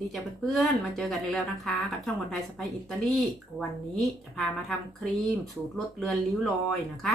ดีใจเพื่อนมาเจอกันอีกแล้วนะคะ กับช่องคนไทยสไปอิตาลี วันนี้จะพามาทำครีม สูตรลดเลือนริ้วรอยนะคะ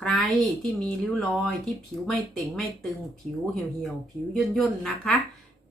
ใครที่มีริ้วรอยที่ผิวไม่เต่งไม่ตึง ผิวเหี่ยวเหี่ยวๆผิวย่นย่นนะคะ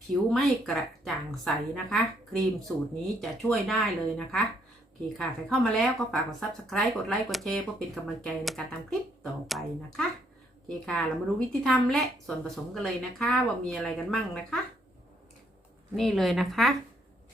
ผิวไม่กระจ่างใสนะคะ ครีมสูตรนี้จะช่วยได้เลยนะคะโอเคค่ะ ใครเข้ามาแล้วก็ฝากกด subscribe กดไลค์กดแชร์เพื่อเป็นกำลังใจในการทำคลิปต่อไปนะคะโอเคค่ะ เรามาดูวิธีทำและส่วนผสมกันเลยนะคะ ว่ามีอะไรกันมั่งนะคะ นี่เลยนะคะ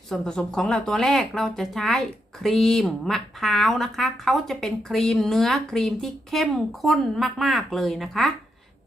ส่วนผสมของเราตัวแรกเราจะใช้ครีมมะพร้าวนะคะเขาจะเป็นครีมเนื้อครีมที่เข้มข้นมากๆเลยนะคะ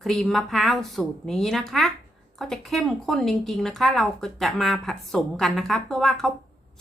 ครีมมะพร้าวสูตรนี้นะคะเขาจะเข้มข้นจริงๆนะคะ เราก็จะมาผสมกันนะคะ เพื่อว่าเขา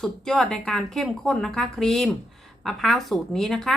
สุดยอดในการเข้มข้นนะคะ ครีมมะพร้าวสูตรนี้นะคะ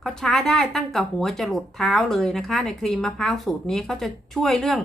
เขาใช้ได้ตั้งแต่หัวจรดเท้าเลยนะคะ ในครีมมะพร้าวสูตรนี้เขาจะช่วยเรื่อง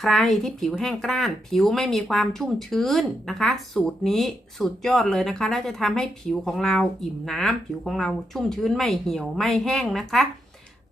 ใครที่ผิวแห้งกร้าน ผิวไม่มีความชุ่มชื้นนะคะ สูตรนี้สุดยอดเลยนะคะ และจะทำให้ผิวของเราอิ่มน้ำผิวของเราชุ่มชื้นไม่เหี่ยวไม่แห้งนะคะ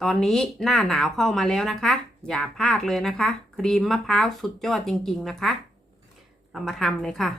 ตอนนี้หน้าหนาวเข้ามาแล้วนะคะ อย่าพลาดเลยนะคะ ครีมมะพร้าวสุดยอดจริง ๆนะคะ เรามาทำเลยค่ะ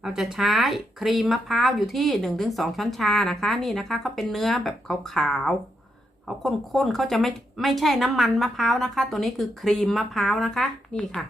เราจะใช้ครีมมะพร้าวอยู่ที่ 1-2 ช้อนชานะคะ นี่นะคะเขาเป็นเนื้อแบบขาวๆ เขาข้นๆเขาจะไม่ไม่ใช่น้ำมันมะพร้าวนะคะ ตัวนี้คือครีมมะพร้าวนะคะ นี่ค่ะ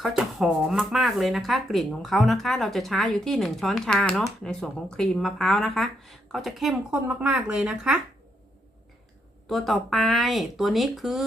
เขาจะหอมมากๆเลยนะคะ กลิ่นของเขานะคะ เราจะใช้อยู่ที่หนึ่งช้อนชาเนาะในส่วนของครีมมะพร้าวนะคะเขาจะเข้มข้นมากๆเลยนะคะ ตัวต่อไปตัวนี้คือ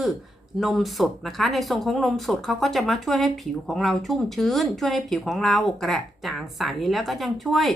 นมสดนะคะ ในส่วนของนมสดเขาก็จะมาช่วยให้ผิวของเราชุ่มชื้น ช่วยให้ผิวของเรากระจ่างใสแล้วก็ยังช่วย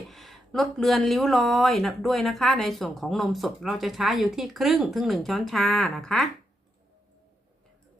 ลดเลือนริ้วรอยนะด้วยนะคะ ในส่วนของนมสดเราจะใช้อยู่ที่ครึ่งถึงหนึ่งช้อนชานะคะ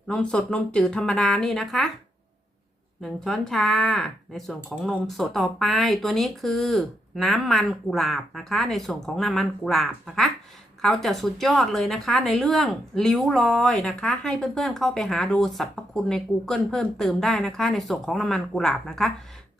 นมสดนมจืดธรรมดานี่นะคะหนึ่งช้อนชา ในส่วนของนมสดต่อไป ตัวนี้คือน้ำมันกุหลาบนะคะ ในส่วนของน้ำมันกุหลาบนะคะเขาจะสุดยอดเลยนะคะ ในเรื่องริ้วรอยนะคะ ให้เพื่อนๆเข้าไปหาดูสรรพคุณใน Google เพิ่มเติมได้นะคะ ในส่วนของน้ำมันกุหลาบนะคะ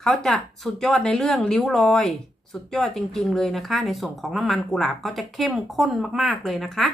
เขาจะสุดยอดในเรื่องริ้วรอย สุดยอดจริง ๆ เลยนะคะ ในส่วนของน้ำมันกุหลาบก็จะเข้มข้นมากๆเลยนะคะ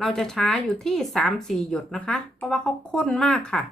เราจะใช้อยู่ที่สามสี่หยดนะคะ เพราะว่าเขาข้นมากค่ะ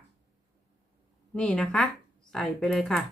นี่นะคะ ใส่ไปเลยค่ะ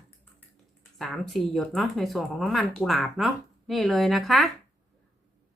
สามสี่หยดเนาะในส่วนของน้ำมันกุหลาบเนาะนี่เลยนะคะ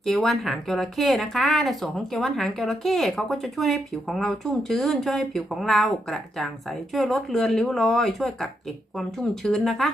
เกลวันหางจระเข้นะคะ ในส่วนของเกลวันหางจระเข้เขาก็จะช่วยให้ผิวของเราชุ่มชื้น ช่วยให้ผิวของเรากระจ่างใสช่วยลดเลือนริ้วรอย ช่วยกักเก็บความชุ่มชื้นนะคะ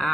อ่า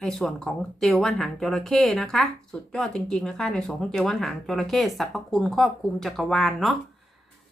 ในส่วนของเจลว่านหางจระเข้นะคะ สุดยอดจริงๆนะคะ ในส่วนของเจลว่านหางจระเข้สรรพคุณครอบคลุมจักรวาลเนาะ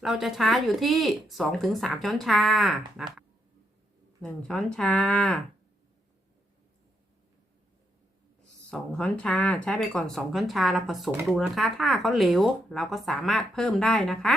เราจะใช้อยู่ที่สองถึงสามช้อนชานะคะหนึ่งช้อนชาสองช้อนชาใช้ไปก่อนสองช้อนชาเราผสมดูนะคะ ถ้าเขาเหลวเราก็สามารถเพิ่มได้นะคะ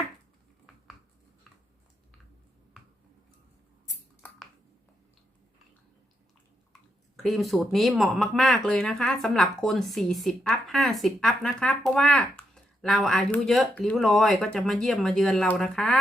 ครีมสูตรนี้เหมาะมาก ๆ เลยนะคะสำหรับคน 40 อัพ 50 อัพนะคะ เพราะว่าเราอายุเยอะริ้วรอยก็จะมาเยี่ยมมาเยือนเรานะคะ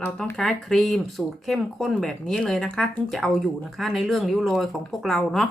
เราต้องใช้ครีมสูตรเข้มข้นแบบนี้เลยนะคะถึงจะเอาอยู่นะคะ ในเรื่องริ้วรอยของพวกเราเนาะ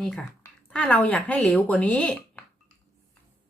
นี่ค่ะ ถ้าเราอยากให้เหลวกว่านี้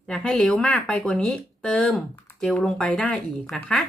อยากให้เหลวมากไปกว่านี้ เติมเจลลงไปได้อีกนะคะ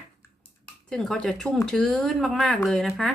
ซึ่งเขาจะชุ่มชื้นมากๆเลยนะคะ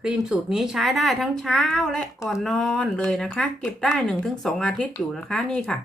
ครีมสูตรนี้ใช้ได้ทั้งเช้าและก่อนนอนเลยนะคะ เก็บได้หนึ่งถึงสองอาทิตย์อยู่นะคะนี่ค่ะ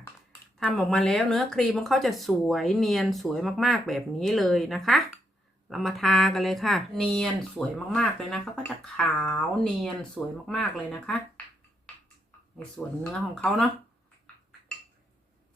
ทำออกมาแล้วเนื้อครีมของเขาจะสวยเนียนสวยมากๆแบบนี้เลยนะคะ เรามาทากันเลยค่ะ เนียนสวยมากๆเลยนะคะก็จะขาวเนียนสวยมากๆเลยนะคะ ในส่วนเนื้อของเขาเนาะ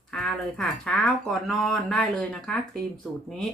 ทาเลยค่ะ เช้าก่อนนอนได้เลยนะคะ ครีมสูตรนี้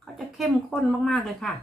เขาจะเข้มข้นมากๆเลยค่ะ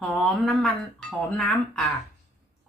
หอมน้ำมันหอมน้ำอ่า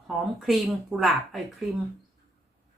หอมครีมกุหลาบไอครีม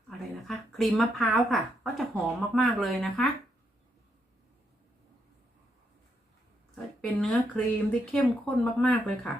อะไรนะคะ ครีมมะพร้าวค่ะ ก็จะหอมมากๆเลยนะคะก็เป็นเนื้อครีมที่เข้มข้นมากๆเลยค่ะ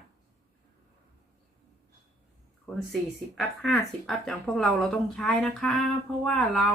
คนสี่สิบอัพห้าสิบอัพอย่างพวกเราเราต้องใช้นะคะ เพราะว่าเรา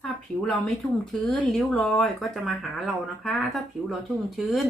ถ้าผิวเราไม่ชุ่มชื้นริ้วรอยก็จะมาหาเรานะคะ ถ้าผิวเราชุ่มชื้น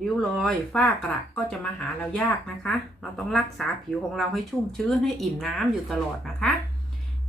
ริ้วรอยฝ้ากระก็จะมาหาเรายากนะคะ เราต้องรักษาผิวของเราให้ชุ่มชื้นให้อิ่มน้ำอยู่ตลอดนะคะ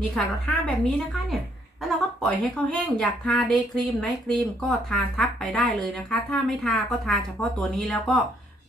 นี่ค่ะเราทาแบบนี้นะคะเนี่ยแล้วเราก็ปล่อยให้เขาแห้งอยากทาเดย์ครีมไนท์ครีมก็ทาทับไปได้เลยนะคะ ถ้าไม่ทาก็ทาเฉพาะตัวนี้แล้วก็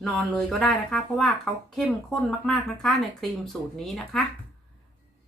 นอนเลยก็ได้นะคะ เพราะว่าเขาเข้มข้นมากๆนะคะในครีมสูตรนี้นะคะ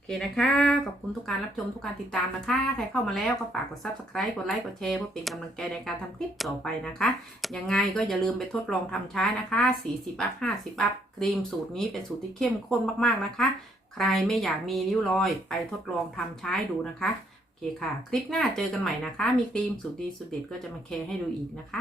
เคนะคะ ขอบคุณทุกการรับชมทุกการติดตามนะคะ ใครเข้ามาแล้วก็ฝากกด subscribe กดไลค์ กดแชร์เพื่อเป็นกำลังใจในการทำคลิปต่อไปนะคะ ยังไงก็อย่าลืมไปทดลองทำใช้นะคะ 40 อัพ 50 อัพ ครีมสูตรนี้เป็นสูตรที่เข้มข้นมากๆนะคะ ใครไม่อยากมีริ้วรอยไปทดลองทำใช้ดูนะคะ โอเคค่ะ คลิปหน้าเจอกันใหม่นะคะ มีครีมสูตรดีสูตรเด็ดก็จะมาแชร์ให้ดูอีกนะคะ